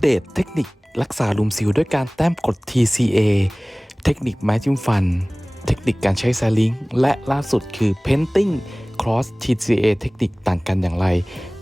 เดตเทคนิครักษาลุมสิวด้วยการแต้มกด TCA เทคนิคไม้จิ้มฟัน เทคนิคการใช้ไซลิงและล่าสุดคือ Painting Cross TCA เทคนิคต่างกันอย่างไร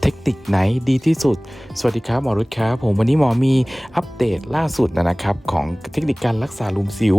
เทคนิคไหนดีที่สุด สวัสดีครับหมอรุตครับ ผมวันนี้หมอมีอัปเดตล่าสุดนะครับ ของเทคนิคการรักษาลุมสิว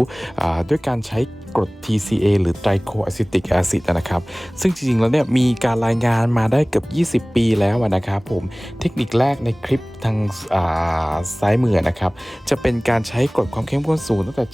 ด้วยการใช้ กรด TCA หรือไตรโคอะซิติกแอซิดนะครับ ซึ่งจริงๆ แล้วเนี่ยมีการรายงานมาได้เกือบ 20 ปีแล้วนะครับผม เทคนิคแรกในคลิปทางาซ้ายมือนะครับ จะเป็นการใช้กรดความเข้มข้นสูงตั้งแต่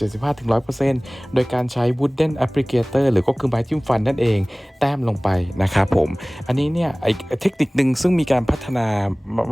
75-100%โดยการใช้ wooden applicator หรือก็คือไม้จิ้มฟันนั่นเอง แต้มลงไปนะครับผม อันนี้เนี่ยไอเทคนิคหนึ่งซึ่งมีการพัฒนา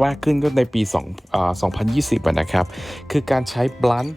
มากขึ้นก็ในปี 2 2020นะครับ คือการใช้ blunt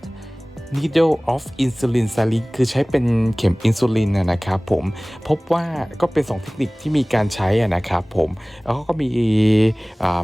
needle of insulin saline คือใช้เป็นเข็มอินซูลินนะครับผมพบว่าก็เป็น 2 เทคนิคที่มีการใช้นะครับผมแล้วก็มี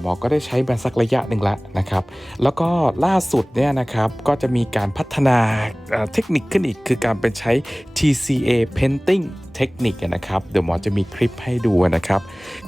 หมอก็ได้ใช้มาสักระยะหนึ่งแล้วนะครับ แล้วก็ล่าสุดเนี่ยนะครับก็จะมีการพัฒนาอ่าเทคนิคขึ้นอีกคือการเป็นใช้ TCA painting เทคนิคอะนะครับ เดี๋ยวหมอจะมีคลิปให้ดูนะครับ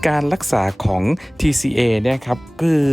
การรักษาของ TCA เนี่ยครับคือ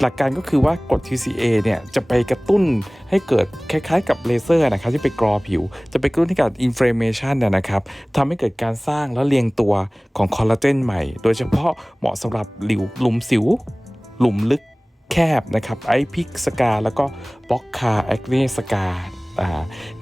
หลักการก็คือว่ากด TCA เนี่ยจะไปกระตุ้นให้เกิดคล้ายๆ กับเลเซอร์นะครับที่ไปกรอผิว จะไปกระตุ้นให้เกิด inflammation นนะครับทำให้เกิดการสร้างและเรียงตัวของคอลลาเจนใหม่ โดยเฉพาะเหมาะสำหรับหลิวหลุมสิว หลุมลึกแคบนะครับไอพิกสกาแล้วก็บล็อกคาแอคเนสกา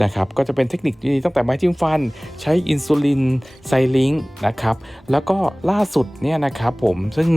นะครับก็จะเป็นเทคนิคที่ดีตั้งแต่ไม้จิ้มฟัน ใช้อินซูลินไซลิงนะครับแล้วก็ล่าสุดเนี่ยนะครับผมซึ่ง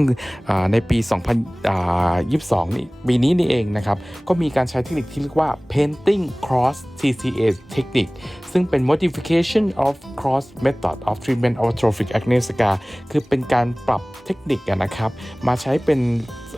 อ่าในปี 2022 นี่ปีนี้นี่เองนะครับก็มีการใช้เทคนิคที่เรียกว่า painting cross TCA เทคนิคซึ่งเป็น modification of cross method of treatment of atrophic acne scar คือเป็นการปรับเทคนิคนะครับมาใช้เป็น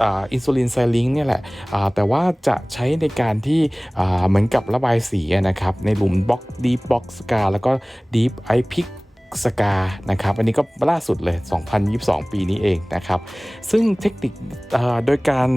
อินซูลินไซลิงเนี่ยแหละแต่ว่าจะใช้ในการที่เหมือนกับระบายสีนะครับ ในหลุมบล็อกดีบล็อกสกาแล้วก็ดีฟไอพิกสกานะครับ อันนี้ก็ล่าสุดเลย 2022 ปีนี้เองนะครับ ซึ่งเทคนิคโดยการ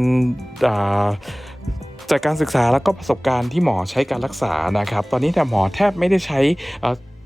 จากการศึกษาแล้วก็ประสบการณ์ที่หมอใช้การรักษานะครับ ตอนนี้แต่หมอแทบไม่ได้ใช้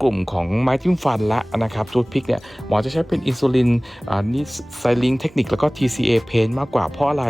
กลุ่มของไม้จิ้มฟันละนะครับทูธพิกเนี่ยหมอจะใช้เป็นอินซูลินอ่านิไซลิงเทคนิคแล้วก็ TCA เพนมากกว่าเพราะอะไร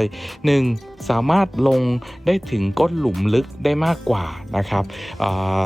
1. สามารถลงได้ถึงก้นหลุมลึกได้มากกว่านะครับอ่า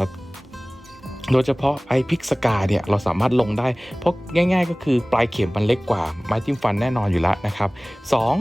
โดยเฉพาะไอพิกสกาเนี่ยเราสามารถลงได้ เพราะง่าย ๆ ก็คือปลายเข็มมันเล็กกว่าไม้จิ้มฟันแน่นอนอยู่แล้วนะครับสอง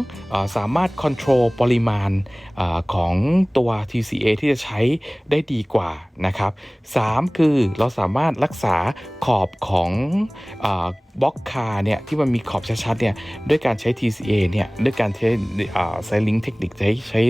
สามารถควบคุมปริมาณอของตัว TCA ที่จะใช้ได้ดีกว่านะครับสามคือเราสามารถรักษาขอบของบล็อกคาเนี่ยที่มันมีขอบชัดๆเนี่ยด้วยการใช้ TCA เนี่ยด้วยการใช้ไซลิงเทคนิคใช้ใช้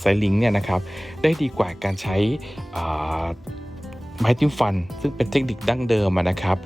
ไซลิงเนี่ยนะครับได้ดีกว่าการใช้ ไม้จิ้มฟัน ซึ่งเป็นเทคนิคดั้งเดิมนะครับ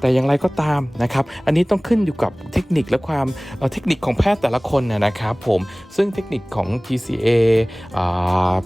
แต่อย่างไรก็ตามนะครับ อันนี้ต้องขึ้นอยู่กับเทคนิคและความเทคนิคของแพทย์แต่ละคนนะครับผมซึ่งเทคนิคของ TCA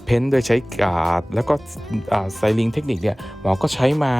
เพ้นโดยใช้อ่าแล้วก็ไซลิงเทคนิคเนี่ยหมอก็ใช้มา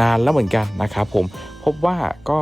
นานแล้วเหมือนกันนะครับผมพบว่าก็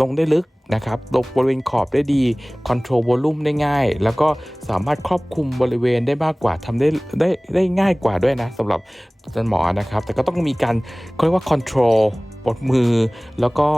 ลงได้ลึก นะครับลบบริเวณขอบได้ดีคอนโทรลวอลลุ่มได้ง่าย แล้วก็สามารถครอบคลุมบริเวณได้มากกว่าทำได้ได้ได้ง่ายกว่าด้วยนะสำหรับอาจารย์หมอนะครับ แต่ก็ต้องมีการเขาเรียกว่าคอนโทรลปลดมือแล้วก็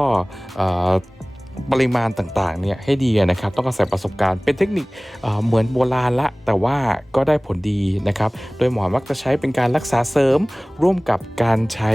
ปริมาณต่างๆเนี่ยให้ดีนะครับต้องอาศัยประสบการณ์เป็นเทคนิคเเหมือนโบราณละ แต่ว่าก็ได้ผลดีนะครับ โดยหมอมักจะใช้เป็นการรักษาเสริม ร่วมกับการใช้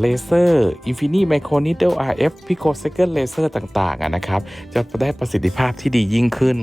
เลเซอร์อินฟินิไมโครนิดเดิลอาร์เอฟพิโคเซเกิลเลเซอร์ต่างๆนะครับ จะได้ประสิทธิภาพที่ดียิ่งขึ้น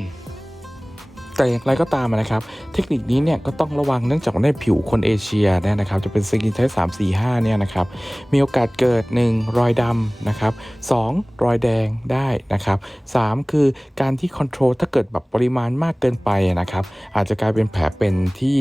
แต่อย่างไรก็ตามนะครับ เทคนิคนี้เนี่ยก็ต้องระวังเนื่องจากในผิวคนเอเชียเนี่ยนะครับ จะเป็นสกินไทป์3 4 5เนี่ยนะครับ มีโอกาสเกิด 1. รอยดำนะครับ 2. รอยแดงได้นะครับ 3. คือการที่คอนโทรลถ้าเกิดแบบปริมาณมากเกินไปนะครับ อาจจะกลายเป็นแผลเป็นที่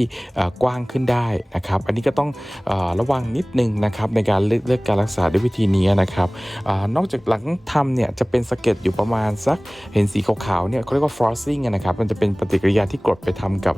กว้างขึ้นได้นะครับ อันนี้ก็ต้องอระวังนิดนึงนะครับในการเลือกการรักษาด้วยวิธีนี้นะครับอนอกจากหลังทำเนี่ยจะเป็นสะเก็ดอยู่ประมาณสักเห็นสีขาวๆเนี่ยเขาเรียกว่า frosting นะครับมันจะเป็นปฏิกิริยาที่กรดไปทำกับ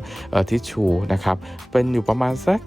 ทิชชูนะครับเป็นอยู่ประมาณสัก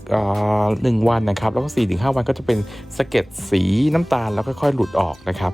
หนึ่งวันนะครับแล้วก็4ี่ถึงหวันก็จะเป็นสะเก็ดสีน้ำตาลแล้วค่อยๆหลุดออกนะครับ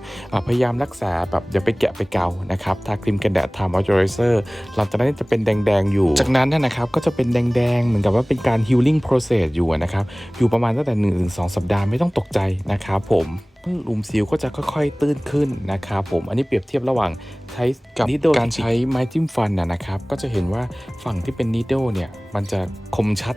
พยายามรักษาแบบอย่าไปแกะไปเกานะครับทาครีมกันแดดทามอยเจอไรเซอร์หลังจากนั้นจะเป็นแดงๆอยู่ จากนั้นนะครับก็จะเป็นแดงๆเหมือนกับว่าเป็นการ healing process อยู่นะครับอยู่ประมาณตั้งแต่1-2สัปดาห์ไม่ต้องตกใจนะครับผม หลุมสิวก็จะค่อยๆตื้นขึ้นนะครับผมอันนี้เปรียบเทียบระหว่างใช้กับการใช้ไม้จิ้มฟันนะนะครับ ก็จะเห็นว่าฝั่งที่เป็นนีดเดิลเนี่ยมันจะคมชัด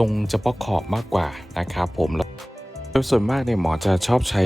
ลงเฉพาะขอบมากกว่านะครับผมโดยส่วนมากเนี่ยหมอจะชอบใช้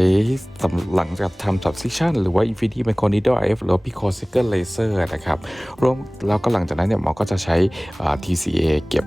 สำหลังจากทำ subcision หรือว่า infinity micro needle IF หรือว่า pico second laser นะครับรวมแล้วก็หลังจากนั้นเนี่ยหมอก็จะใช้อ่า TCA เก็บ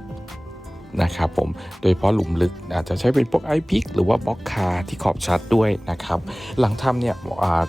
นะครับผมโดยเฉพาะหลุมลึกอาจจะใช้เป็นพวกไอพิกหรือว่าบล็อกคาที่ขอบชัดด้วยนะครับหลังทำเนี่ย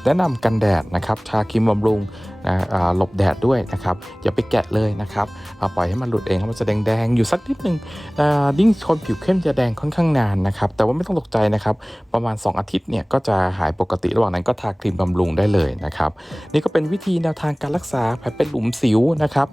แนะนำกันแดดนะครับทาครีมบำรุง นะหลบแดดด้วยนะครับอย่าไปแกะเลยนะครับเอาปล่อยให้มันหลุดเองแล้มันจะแดงๆอยู่สักนิดนึงยิ่งคนผิวเข้มจะแดงค่อนข้างนานนะครับแต่ว่าไม่ต้องตกใจนะครับประมาณ 2 อาทิตย์เนี่ยก็จะหายปกติระหว่างนั้นก็ทาครีมบำรุงได้เลยนะครับนี่ก็เป็นวิธีแนวทางการรักษาแผลเป็นหลุมสิวนะครับ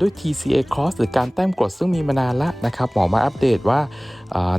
ด้วย TCA Cross หรือการแต้มกรดซึ่งมีมานานละนะครับหมอมาอัปเดตว่า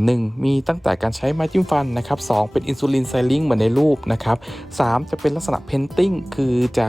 หนึ่งมีตั้งแต่การใช้ไม้จิ้มฟันนะครับสองเป็นอินซูลินไซลิงเหมือนในรูปนะครับสามจะเป็นลักษณะเพนติ้งคือจะ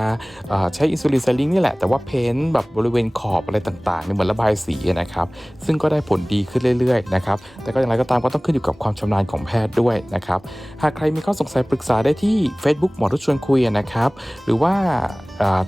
อใช้อินซูลินไซลิงนี่แหละ แต่ว่าเพ้นแบบบริเวณขอบอะไรต่างๆเนี่เหมือนระบายสีนะครับซึ่งก็ได้ผลดีขึ้นเรื่อยๆนะครับแต่ก็อย่างไรก็ตามก็ต้องขึ้นอยู่กับความชำนาญของแพทย์ด้วยนะครับหากใครมีข้อสงสัยปรึกษาได้ที่ Facebook หมอทุกชวนคุยนะครับหรือว่า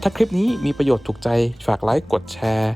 ถ้าคลิปนี้มีประโยชน์ถูกใจฝากไลค์กดแชร์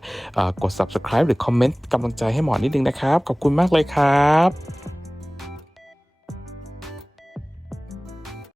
กด Subscribe หรือคอมเมนต์กำลังใจให้หมอนิดนึงนะครับ ขอบคุณมากเลยคครับ